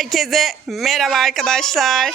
Herkese merhaba arkadaşlar.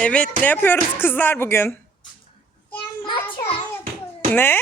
Evet ne yapıyoruz kızlar bugün? Ne?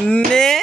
Ne?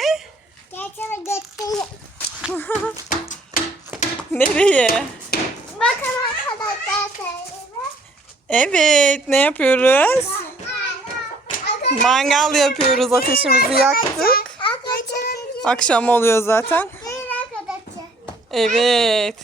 Nereye? Bakın arkadaşlar. Evet ne yapıyoruz? Mangal yapıyoruz ateşimizi yaktık. Akşam oluyor zaten. Arkadaşlar. Evet.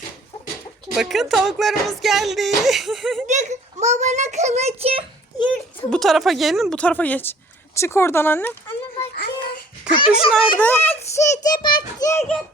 Bakın tavuklarımız geldi. Bir babana kılıcı yırtın. bu tarafa gelin bu tarafa geç. Çık oradan anne. Anne bakayım. Köpüş nerede? Bahçeye götüreceğim.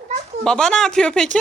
Bakın. Baba ne yapıyor peki?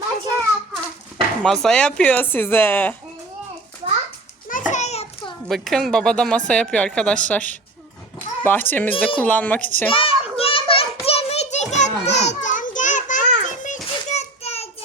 Maça yapar. Masa yapıyor size. Evet. Bak. Maça yapar. Bakın baba da masa yapıyor arkadaşlar. Bahçemizde kullanmak için.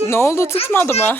Ne oldu tutmadı mı?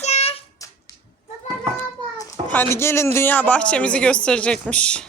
Hadi gelin dünya bahçemizi gösterecekmiş.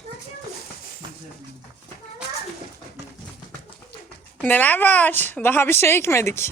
Neler var? Daha bir şey ekmedik.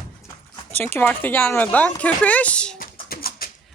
Çünkü vakti gelmedi. Köpüş.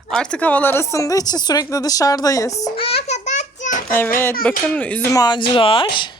Artık havalar ısındığı için sürekli dışarıdayız. Evet bakın üzüm ağacı var.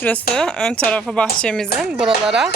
Şurası ön tarafı bahçemizin. Buralara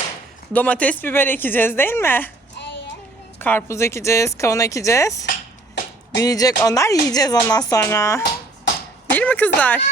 domates biber ekeceğiz değil mi? Karpuz ekeceğiz, kavun ekeceğiz. Büyüyecek onlar yiyeceğiz ondan sonra. Değil mi kızlar?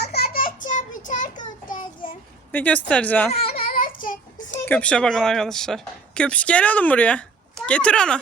Arkadaşlar bıçak götüreceğim. Ne göstereceğim? Arkadaşlar. Köpüşe bakın arkadaşlar. Köpüş gel oğlum buraya. Getir onu.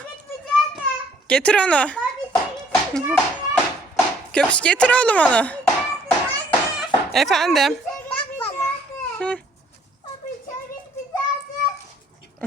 Getir onu. Köpüş getir oğlum onu. Efendim.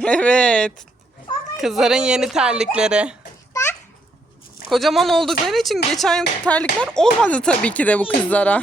Evet. Kızların yeni terlikleri. Kocaman oldukları için geçen terlikler olmadı tabii ki de bu kızlara.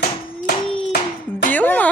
Değil mi?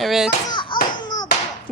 Evet.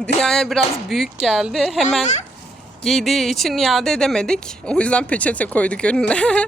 Dünyaya biraz büyük geldi. Hemen giydiği için iade edemedik. O yüzden peçete koyduk önüne.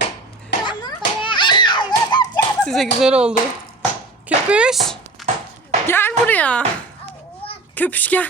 Size güzel oldu. Köpüş. Gel buraya. Köpüş gel.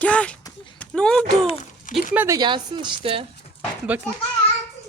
Gel. Ne oldu? Gitme de gelsin işte. Bakın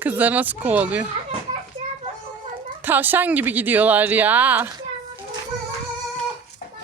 kızlar nasıl kovalıyor. Tavşan gibi gidiyorlar ya.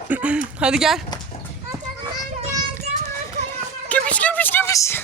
Hadi gel. Köpüş köpüş köpüş.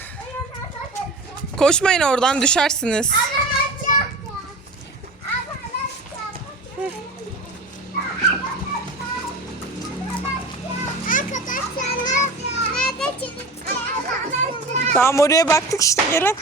Koşmayın oradan düşersiniz. Tamam oraya baktık işte gelin.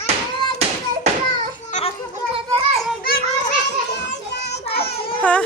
Ha.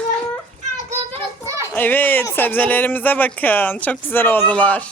Evet sebzelerimize bakın. Çok güzel oldular.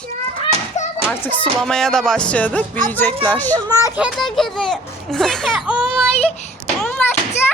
Artık sulamaya da başladık. Büyüyecekler. Markete gideyim. Çünkü olmayı olmazsa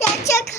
gerçek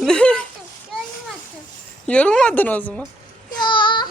yorum atın. Yorulmadınız mı? Ya.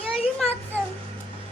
Yorum atın.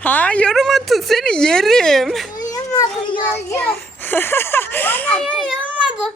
Ha yorum atın seni yerim. Yorum atın. Yorum. Bana yorum atın.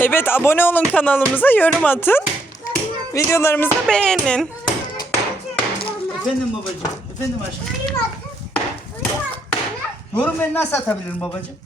Evet abone olun kanalımıza yorum atın. Videolarımızı beğenin. Efendim babacığım. Efendim aşkım. Yorum atın. Yorum atın. Yorum ben nasıl atabilirim babacığım?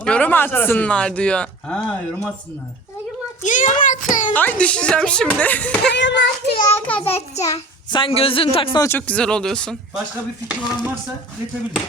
Onu Yorum atsınlar diyor. Ha yorum atsınlar. Yorum atın. Ay düşeceğim şimdi. Yorum atın arkadaşlar. Sen gözlüğünü taksana çok güzel oluyorsun. Başka bir fikri olan varsa iletebilir.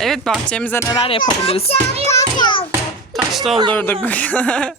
Evet bahçemize neler yapabiliriz? Taş doldurduk. Ben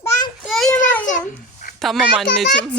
yorum atın. tamam anneciğim.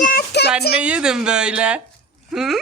Sen ne yedin böyle? Hı?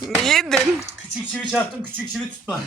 Ne yedin? Küçük çivi çarptım küçük çivi tutma.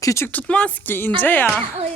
Küçük tutmaz ki ince ya. Ama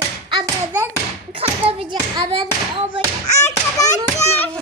ben kalamayacağım. Ama ben.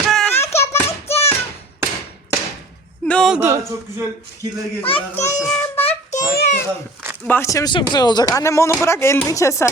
Ha, Arkadaşlar. ne oldu? Daha çok güzel fikirler geliyor arkadaşlar. Bak Takipte kalın. Bahçemiz çok güzel olacak. Annem onu bırak elini keser.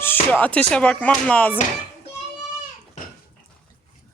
Şu ateşe bakmam lazım.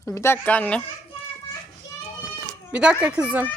Bir dakika anne. Bir dakika kızım.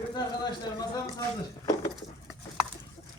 Evet arkadaşlar masamız hazır.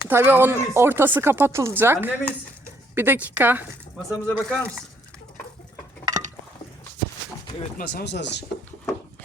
Tabii onun ortası kapatılacak. Annemiz Bir dakika. masamıza bakar mısın? Evet masamız hazır.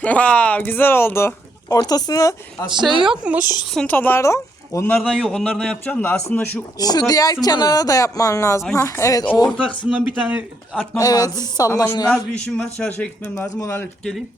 Wow, güzel oldu. Ortasını Aslında- şey yokmuş suntalardan. Onlardan yok. Onlardan yapacağım da aslında şu Şu orta diğer kısım var ya, kenara da yapman lazım. Ha hangisi? evet Şu o. orta kısımdan bir tane atmam Evet, lazım. Ama şimdi sallanıyor. az bir işim var. Çarşıya gitmem lazım. Onu halledip geleyim.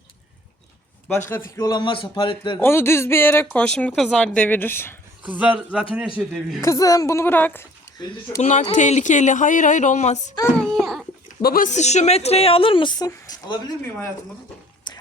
Başka fikri olan varsa paletlerden. Onu düz bir yere koy. Şimdi kızar devirir. Kızlar zaten her şeyi deviriyor. Kızım bunu bırak. Bunlar tehlikeli. Hayır hayır olmaz. Babası şu metreyi alır mısın? Alabilir miyim hayatım bunu?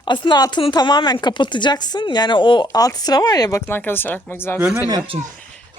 Aslında altını tamamen kapatacaksın. Yani o alt sıra var ya bakın arkadaşlar aklıma güzel bir Bölme mi yapacaksın?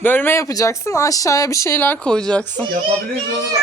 Bölme yapacaksın. Aşağıya bir şeyler koyacaksın. Yapabiliriz onu da.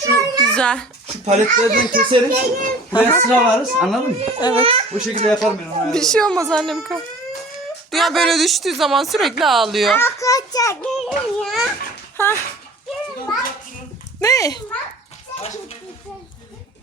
Şu, Güzel. şu paletlerden keseriz. Buraya sıra varız. Anladın mı? Evet. Bu şekilde yaparım ben onu. Bir şey olmaz annem kal. Dünya böyle düştüğü zaman sürekli ağlıyor. Arkadaşlar gelin ya. Hah. Gelin bak. Ne? Bak.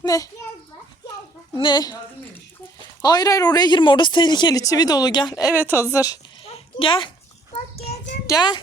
Ne? Gel bak. Gel bak. Ne? Hayır hayır oraya girme. Orası tehlikeli. Çivi dolu. Gel. Evet hazır. Gel. Gel.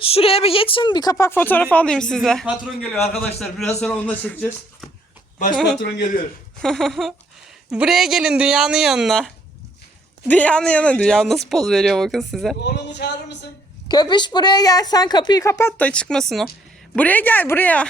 Şuraya bir geçin. Bir kapak fotoğraf alayım Şimdi size. bir Patron geliyor arkadaşlar. Biraz sonra onu da çekeceğiz. Baş patron geliyor. Buraya gelin dünyanın yanına. Dünyanın yanına. Dünya nasıl poz veriyor bakın size. Oğlumu çağırır mısın? Köpüş buraya gel. Sen kapıyı kapat da çıkmasın o. Buraya gel buraya.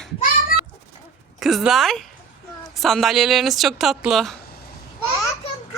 Kızlar. Sandalyeleriniz çok tatlı.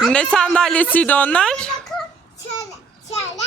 Ne sandalyesiydi onlar? Bakın. Şöyle. Şöyle.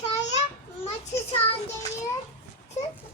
Şöyle. Maçı sandalye.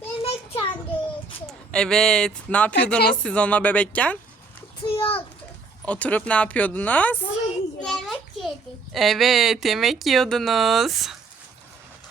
Yemek sandalye. Evet. Ne yapıyordunuz siz ona bebekken? Tutuyordu. Oturup ne yapıyordunuz? Yemek yedik. Evet, yemek yiyordunuz.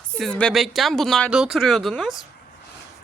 Siz bebekken bunlarda oturuyordunuz.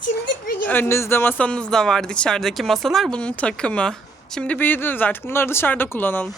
Şimdi büyüdük. Önünüzde masanız da vardı içerideki masalar bunun takımı. Şimdi büyüdünüz artık. Bunları dışarıda kullanalım.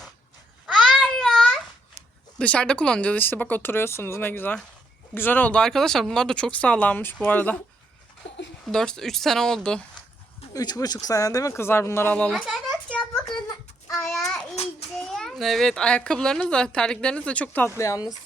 Ara. Dışarıda kullanacağız işte bak oturuyorsunuz ne güzel. Güzel oldu arkadaşlar. Bunlar da çok sağlammış bu arada. 4 3 sene oldu. 3,5 sene değil mi kızlar bunları alalım. Arkadaşlar bakın ayağı iyice. Evet ayakkabılarınız da terlikleriniz de çok tatlı yalnız.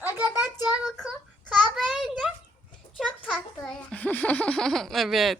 Arkadaşlar bakın kahverengi çok tatlı. evet.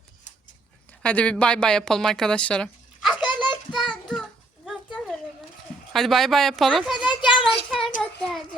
Hadi bir bay bay yapalım arkadaşlara. Arkadaşlar dur. Hadi bay bay yapalım. Arkadaşlar.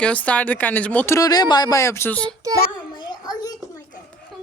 Gösterdik anneciğim. Otur oraya bay bay yapacağız.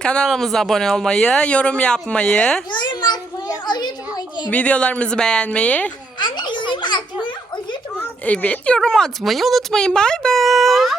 Kanalımıza abone olmayı, yorum yapmayı, Yorum atmayı videolarımızı beğenmeyi, Anne yorum atmayı uyutmayın. evet yorum atmayı unutmayın. Bay bay.